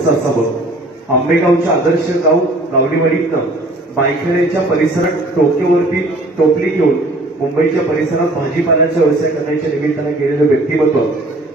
कसं असावं आंबेगावच्या आदर्श गाव गावडीवाडीतनं बायखेड्याच्या परिसरात टोकेवरती टोपली घेऊन मुंबईच्या परिसरात भाजीपाल्याचा व्यवसाय करण्याच्या निमित्तानं गेलेलं व्यक्तिमत्व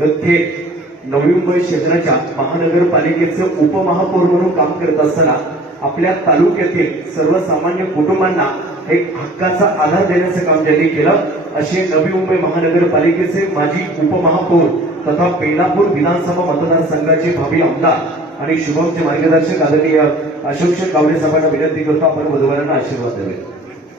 तर थेट नवी मुंबई शहराच्या महानगरपालिकेचं उपमहापौर म्हणून काम करत असताना आपल्या तालुक्यातील सर्वसामान्य कुटुंबांना एक हक्काचा आधार देण्याचं काम त्यांनी केलं. असे नवी मुंबई महानगरपालिकेचे माजी उपमहापौर तथा बेलापूर विधानसभा मतदारसंघाचे भावी आमदार आणि शुभमचे मार्गदर्शक आदरणीय अशोक कावडे साहेबांना विनंती करतो आपण वधूवरांना आशीर्वाद द्यावे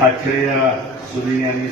आजच्या या सुदिनी आणि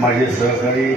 माझे सहकारी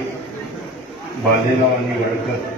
बालेराव आणि गडकर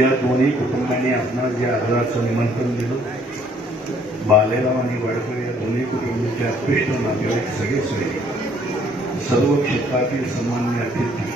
या दोन्ही कुटुंबांनी आपणास जे आदराचं निमंत्रण दिलं. बालेराव आणि गडकर या दोन्ही कुटुंबांचे अत्कृष्ट नातेवाईक सगळे सोयरे सर्व क्षेत्रातील सन्मान्य अतिथी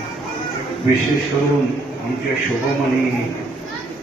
विशेष करून आमच्या शुभम आणि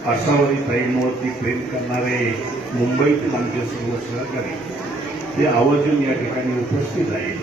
आसावरी ताईंवरती प्रेम करणारे मुंबईतील आमचे सर्व सहकारी ते आवर्जून या ठिकाणी उपस्थित आहे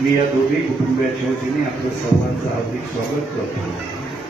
मी या दोन्ही कुटुंबियाच्या वतीने आपलं सर्वांचं हार्दिक स्वागत करतो.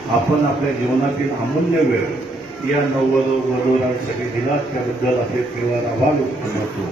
आपण आपल्या जीवनातील अमूल्य वेळ या नव्वद वधूरांसाठी दिलात त्याबद्दल आपले केवळ आभार व्यक्त करतो.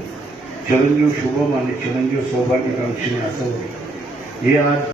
चिरंजीव शुभम आणि चिरंजीव सौभाग्यकांक्षी होईल Yeah.